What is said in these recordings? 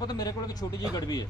ਪੁੱਤ ਮੇਰੇ ਕੋਲ ਇੱਕ ਛੋਟੀ ਜਿਹੀ ਗੜਵੀ ਹੈ।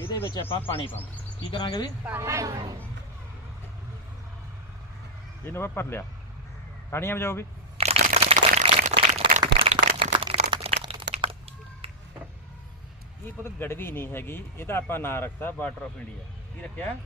ਇਹਦੇ ਵਿੱਚ ਆਪਾਂ ਪਾਣੀ ਪਾਵਾਂ। ਕੀ ਕਰਾਂਗੇ ਵੀ ਇਹਨੂੰ ਆਪਾਂ ਭਰ ਲਿਆ। ਪਾਣੀਆਂ ਵਜਾਓ ਵੀ ਇਹ ਪੁੱਤ ਗੜਵੀ ਨਹੀਂ ਹੈਗੀ। ਇਹਦਾ ਆਪਾਂ ਨਾਂ ਰੱਖਤਾ ਵਾਟਰ ਆਫ ਇੰਡੀਆ ਕੀ ਰੱਖਿਆ?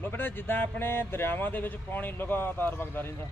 ਲੋ ਬੇਟਾ ਜਿੱਦਾਂ ਆਪਣੇ ਦਰਿਆਵਾਂ ਦੇ ਵਿੱਚ ਪਾਣੀ ਲਗਾਤਾਰ ਵਗਦਾ ਰਹਿੰਦਾ।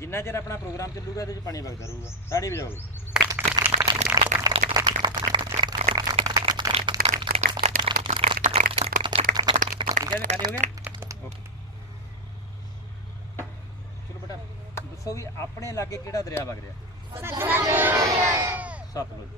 ਜਿੰਨਾ ਚਿਰ ਆਪਣਾ ਪ੍ਰੋਗਰਾਮ ਚੱਲੂਗਾ ਇਹਦੇ ਵਿੱਚ ਪਾਣੀ ਵਗਦਾ ਰਹੂਗਾ। ਤਾੜੀ ਵਜਾਓਗੇ ਚਲੋ ਬੇਟਾ ਦੱਸੋ ਵੀ ਆਪਣੇ ਲਾਗੇ ਕਿਹੜਾ ਦਰਿਆ ਵਗ ਰਿਹਾ? ਸਤਲੁਜ।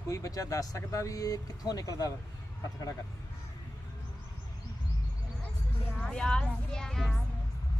ਕੋਈ ਬੱਚਾ ਦੱਸ ਸਕਦਾ ਵੀ ਇਹ ਕਿੱਥੋਂ ਨਿਕਲਦਾ ਵਾ? ਹੱਥ ਖੜਾ ਕਰ।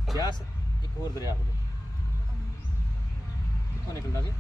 ਬਿਆਸ ਇੱਕ ਹੋਰ ਦਰਿਆ ਹੋ ਗਿਆ। ਕਿੱਥੋਂ ਨਿਕਲਦਾ ਜੀ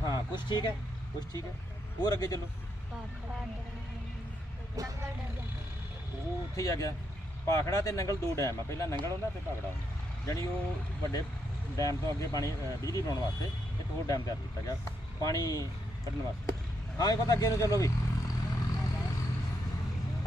ਹਾਂ ਕੁਛ ਠੀਕ ਹੈ ਕੁਛ ਠੀਕ ਹੈ। ਹੋਰ ਅੱਗੇ ਚੱਲੋ। ਉਹ ਉੱਥੇ ਹੀ ਆ ਗਿਆ। ਪਾਖੜਾ ਤੇ ਨੰਗਲ ਦੋ ਡੈਮ ਆ। ਪਹਿਲਾਂ ਨੰਗਲ ਹੁੰਦਾ ਤੇ ਪਾਖੜਾ ਹੁੰਦਾ। ਜਾਣੀ ਉਹ ਵੱਡੇ ਡੈਮ ਤੋਂ ਅੱਗੇ ਪਾਣੀ ਅ, ਬਿਜਲੀ ਬਣਾਉਣ ਵਾਸਤੇ ਇੱਕ ਹੋਰ ਡੈਮ ਤਿਆਰ ਕੀਤਾ ਗਿਆ। ਪਾਣੀ ਕੱਢਣ ਵਾਸਤੇ। ਹਾਂ ਇਹ ਪਤਾ ਅੱਗੇ ਨੂੰ ਚੱਲੋ ਵੀ।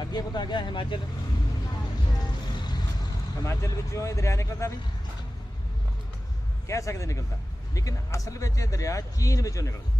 ਅੱਗੇ ਪਤਾ ਆ ਗਿਆ ਹਿਮਾਚਲ। ਹਿਮਾਚਲ ਵਿੱਚੋਂ ਇਹ ਦਰਿਆ ਨਿਕਲਦਾ ਵੀ। ਕਹਿ ਸਕਦੇ ਨਿਕਲਦਾ। ਲੇਕਿਨ ਅਸਲ ਵਿੱਚ ਇਹ ਦਰਿਆ ਚੀਨ ਵਿੱਚੋਂ ਨਿਕਲਦਾ।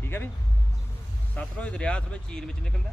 ਠੀਕ ਹੈ ਵੀ? ਸਤਲੁਜ ਦਰਿਆ ਅਸਲ ਚੀਨ ਵਿੱਚ ਨਿਕਲਦਾ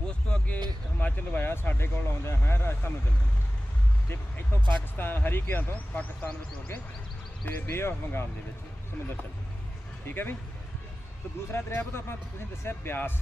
ਉਸ ਤੋਂ ਅੱਗੇ ਹਿਮਾਚਲ ਵਾਇਆ ਸਾਡੇ ਕੋਲ ਆਉਂਦਾ ਹੈ, ਰਾਜਸਥਾਨ ਨੂੰ ਚੱਲਦਾ ਤੇ ਇੱਥੋਂ ਪਾਕਿਸਤਾਨ, ਹਰੀਕਿਆਂ ਤੋਂ ਪਾਕਿਸਤਾਨ ਵਿੱਚ ਹੋ ਕੇ ਤੇ ਬੇ ਆਫ ਬੰਗਾਲ ਦੇ ਵਿੱਚ ਸਮੁੰਦਰ ਚੱਲਦਾ ਠੀਕ ਹੈ ਵੀ? ਤੇ ਦੂਸਰਾ ਦਰਿਆ ਪਤਾ ਆਪਾਂ ਤੁਸੀਂ ਦੱਸਿਆ ਬਿਆਸ।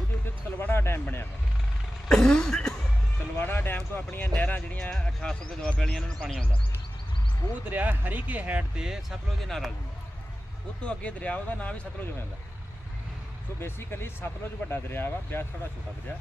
ਉਹਦੇ ਉੱਤੇ ਤਲਵਾੜਾ ਡੈਮ ਬਣਿਆ ਹੋਇਆ। ਤਲਵਾੜਾ ਡੈਮ ਤੋਂ ਆਪਣੀਆਂ ਨਹਿਰਾਂ ਜਿਹੜੀਆਂ 1800 ਦੇ ਦੁਆਬੇ ਵਾਲੀਆਂ ਉਹਨਾਂ ਨੂੰ ਪਾਣੀ ਆਉਂਦਾ। ਉਹ ਦਰਿਆ ਹਰੀਕੇ ਹੈਡ ਤੇ ਸਤਲੁਜ ਦੇ ਨਾਲ ਰਲ ਜਾਂਦਾ ਉਹ ਤੋਂ ਅੱਗੇ ਦਰਿਆ ਉਹਦਾ ਨਾਮ ਵੀ ਸਤਲੁਜ ਹੋ ਜਾਂਦਾ। ਸੋ ਬੇਸਿਕਲੀ ਸਤਲੁਜ ਵੱਡਾ ਦਰਿਆ ਵਾ ਬਿਆਸ ਥੋੜਾ ਛੋਟਾ ਦਰਿਆ।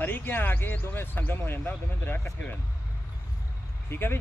ਹਰੀਕਿਆਂ ਆ ਕੇ ਦੋਵੇਂ ਸੰਗਮ ਹੋ ਜਾਂਦਾ ਦੋਵੇਂ ਦਰਿਆ ਇਕੱਠੇ ਹੋ ਜਾਂਦੇ। ਠੀਕ ਹੈ ਵੀ?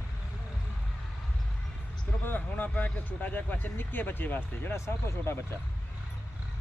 ਚਲੋ ਫਿਰ ਹੁਣ ਆਪਾਂ ਇੱਕ ਛੋਟਾ ਜਿਹਾ ਕੁਐਸਚਨ ਨਿੱਕੇ ਬੱਚੇ ਵਾਸਤੇ ਜਿਹੜਾ ਸਭ ਤੋਂ ਛੋਟਾ ਬੱਚਾ।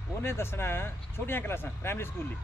ਉਹਨੇ ਦੱਸਣਾ ਛੋਟੀਆਂ ਕਲਾਸਾਂ ਪ੍ਰਾਇਮਰੀ ਸਕੂਲ ਲਈ।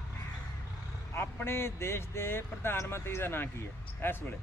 ਆਪਣੇ ਦੇਸ਼ ਦੇ ਪ੍ਰਧਾਨ ਮੰਤਰੀ ਦਾ ਨਾਂ ਕੀ ਹੈ? ਇਸ ਵੇਲੇ।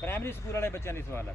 ਪ੍ਰਾਇਮਰੀ ਸਕੂਲ ਵਾਲੇ ਬੱਚਿਆਂ ਲਈ ਸਵਾਲ ਆ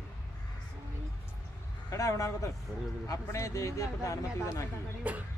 ਖੜਾ ਹੋਣਾ ਪੁੱਤ। ਆਪਣੇ ਦੇਸ਼ ਦੇ ਪ੍ਰਧਾਨ ਮੰਤਰੀ ਦਾ ਨਾਂ ਕੀ ਹੈ?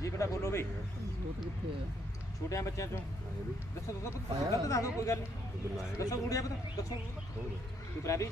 ਜੀ ਬੇਟਾ ਬੋਲੋ ਬਈ। ਛੋਟਿਆਂ ਬੱਚਿਆਂ ਚੋਂ। ਦੱਸੋ ਦੱਸੋ ਪੁੱਤ ਗਲਤ ਨਾ ਦੋ ਕੋਈ ਗੱਲ ਨਹੀਂ। ਦੱਸੋ ਗੁੜੀਆ ਪਤਾ ਦੱਸੋ। ਤੂੰ ਚ?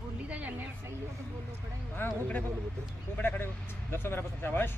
ਬੋਲੀ ਤਾਂ ਜਾਂਦੇ ਆ ਸਹੀ ਹੋ ਤਾਂ ਬੋਲੋ ਖੜਾ ਹੀ ਹਾਂ ਉਹ ਖੜੇ ਹੋ ਤੂੰ ਬੜਾ ਖੜੇ ਹੋ? ਦੱਸੋ ਮੇਰਾ ਪੁੱਤ ਸ਼ਾਬਾਸ਼।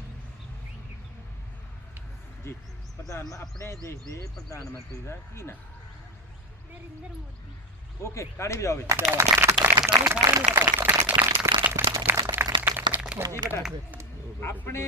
ਜੀ ਪ੍ਰਧਾਨ ਮ- ਆਪਣੇ ਦੇਸ਼ ਦੇ ਪ੍ਰਧਾਨ ਮੰਤਰੀ ਦਾ ਕੀ ਨਾਮ? ਨਰਿੰਦਰ ਮੋਦੀ। ਓਕੇ ਤਾੜੀ ਵਜਾਓ ਵਿੱਚ? ਸ਼ਾਬਾਸ਼। ਤੁਹਾਨੂੰ ਸਾਰਿਆਂ ਨੂੰ ਪਤਾ। ਜੀ ਬੇਟਾ ਆਪਣੇ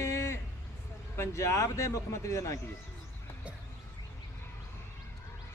ਪੰਜਾਬ ਦੇ ਮੁੱਖ ਮੰਤਰੀ ਦਾ ਨਾਮ ਕੀ ਹੈ?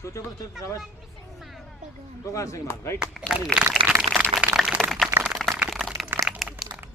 ਸੋਚੋ ਬਸ ਸ਼ਾਬਾਸ਼ ਭਗਵਾਨ ਸਿੰਘ ਮਾਨ ਰਾਈਟ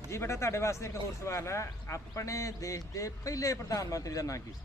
ਜੀ ਬੇਟਾ ਤੁਹਾਡੇ ਵਾਸਤੇ ਇੱਕ ਹੋਰ ਸਵਾਲ ਹੈ। ਆਪਣੇ ਦੇਸ਼ ਦੇ ਪਹਿਲੇ ਪ੍ਰਧਾਨ ਮੰਤਰੀ ਦਾ ਨਾਮ ਕੀ ਸੀ?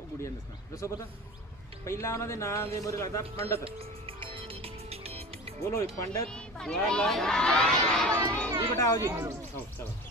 ਉਹ ਗੁੜੀਆ ਨੇ ਦੱਸਣਾ। ਦੱਸੋ ਪਤਾ। ਪਹਿਲਾਂ ਉਹਨਾਂ ਦੇ ਨਾਮ ਦੇ ਮੋਰੇ ਲੱਗਦਾ ਪੰਡਤ। ਬੋਲੋ ਪੰਡਤ। ਜਵਾਹਰ ਲਾਲ ਜੀ ਬੇਟਾ ਆਓ ਜੀ। ਚਲੋ।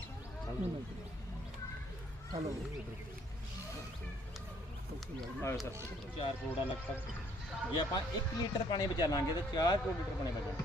ਆਓ ਸਰ 4 ਕਰੋੜ ਦਾ ਲਗਭਗ। ਜੇ ਆਪਾਂ 1 ਲੀਟਰ ਪਾਣੀ ਬਚਾ ਲਾਂਗੇ ਤਾਂ 4 ਕਰੋੜ ਲੀਟਰ ਪਾਣੀ ਬਚਾਂਗੇ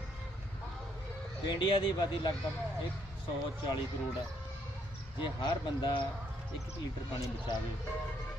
ਤੇ ਇੰਡੀਆ ਦੀ ਆਬਾਦੀ ਲਗਭਗ 140 ਕਰੋੜ ਹੈ ਜੇ ਹਰ ਬੰਦਾ 1 ਲੀਟਰ ਪਾਣੀ ਬਚਾਵੇ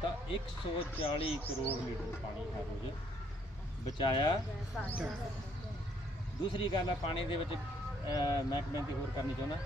ਤਾਂ 140 ਕਰੋੜ ਲੀਟਰ ਪਾਣੀ ਹਰ ਰੋਜ਼ ਬਚਾਇਆ। ਦੂਸਰੀ ਗੱਲ ਹੈ ਪਾਣੀ ਦੇ ਵਿੱਚ ਅਹ, ਮੈਂ ਇੱਕ ਹੋਰ ਕਰਨੀ ਚਾਹੁੰਦਾ।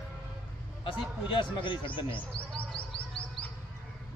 ਅਸੀਂ ਪੂਜਾ ਸਮੱਗਰੀ ਛੱਡ ਦਿੰਦੇ ਹਾਂ।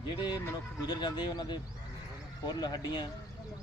ਜਿਹੜੇ ਮਨੁੱਖ ਗੁਜ਼ਰ ਜਾਂਦੇ, ਉਹਨਾਂ ਦੇ ਫੁੱਲ, ਹੱਡੀਆਂ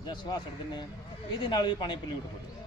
ਜਾਂ ਸੁਆਹ ਛੱਡ ਦਿੰਦੇ ਹਾਂ, ਇਹਦੇ ਨਾਲ ਵੀ ਪਾਣੀ ਪੋਲਿਊਟ ਹੋ ਜਾਂਦਾ।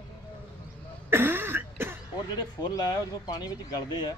ਔਰ ਜਿਹੜੇ ਫੁੱਲ ਆ, ਉਹ ਜਦੋਂ ਪਾਣੀ ਵਿੱਚ ਗਲਦੇ ਆ,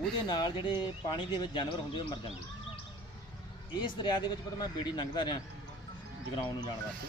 ਉਹਦੇ ਨਾਲ ਜਿਹੜੇ ਪਾਣੀ ਦੇ ਵਿੱਚ ਜਾਨਵਰ ਹੁੰਦੇ, ਉਹ ਮਰ ਜਾਂਦੇ। ਇਸ ਦਰਿਆ ਦੇ ਵਿੱਚ ਪਤਾ ਮੈਂ ਬੇੜੀ ਲੰਘਦਾ ਰਿਹਾ, ਜਗਰਾਉਂ ਨੂੰ ਜਾਣ ਵਾਸਤੇ।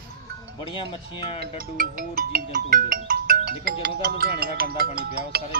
ਬੜੀਆਂ ਮੱਛੀਆਂ, ਡੱਡੂ, ਹੋਰ ਜੀਵ ਜੰਤੂ ਹੁੰਦੇ ਸੀ। ਲੇਕਿਨ ਜਦੋਂ ਦਾ ਲੁਧਿਆਣੇ ਦਾ ਗੰਦਾ ਪਾਣੀ ਪਿਆ, ਉਹ ਸਾਰੇ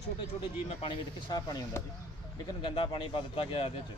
ਉਹ ਛੋਟੇ ਛੋਟੇ ਜੀਵ ਮੈਂ ਪਾਣੀ ਵਿੱਚ ਦੇਖੇ ਸਾਫ਼ ਪਾਣੀ ਹੁੰਦਾ ਸੀ। ਲੇਕਿਨ ਗੰਦਾ ਪਾਣੀ ਪਾ ਦਿੱਤਾ ਗਿਆ ਇਹਦੇ 'ਚ।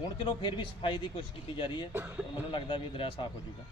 ਹੁਣ ਚਲੋ ਫਿਰ ਵੀ ਸਫ਼ਾਈ ਦੀ ਕੋਸ਼ਿਸ਼ ਕੀਤੀ ਜਾ ਰਹੀ ਹੈ ਮੈਨੂੰ ਲੱਗਦਾ ਵੀ ਦਰਿਆ ਸਾਫ਼ ਹੋ ਜਾਊਗਾ।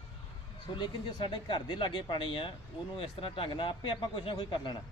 ਸੋ ਲੇਕਿਨ ਜੇ ਸਾਡੇ ਘਰ ਦੇ ਲਾਗੇ ਪਾਣੀ ਆ, ਉਹਨੂੰ ਇਸ ਤਰ੍ਹਾਂ ਢੰਗ ਨਾਲ ਆਪੇ ਆਪਾਂ ਕੁਛ ਨਾ ਕੁਛ ਕਰ ਲੈਣਾ।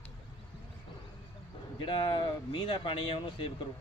ਜਿਹੜਾ ਮੀਂਹ ਦਾ ਪਾਣੀ ਹੈ ਉਹਨੂੰ ਸੇਵ ਕਰੋ।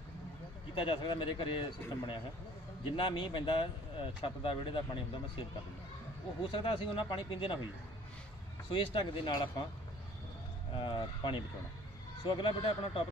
ਕੀਤਾ ਜਾ ਸਕਦਾ, ਮੇਰੇ ਘਰੇ ਸਿਸਟਮ ਬਣਿਆ ਹੋਇਆ। ਜਿੰਨਾ ਮੀਂਹ ਪੈਂਦਾ ਛੱਤ ਦਾ, ਵਿਹੜੇ ਦਾ ਪਾਣੀ ਹੁੰਦਾ, ਮੈਂ ਸੇਵ ਕਰ ਲੈਂਦਾ ਉਹ ਹੋ ਸਕਦਾ ਅਸੀਂ ਉਹਨਾਂ ਪਾਣੀ ਪੀਂਦੇ ਨਾ ਹੋਈਏ। ਸੋ ਇਸ ਢੰਗ ਦੇ ਨਾਲ ਆਪਾਂ ਪਾਣੀ ਬਚਾਉਣਾ। ਸੋ ਅਗਲਾ ਬੇਟਾ ਆਪਣਾ ਟੌਪਿਕ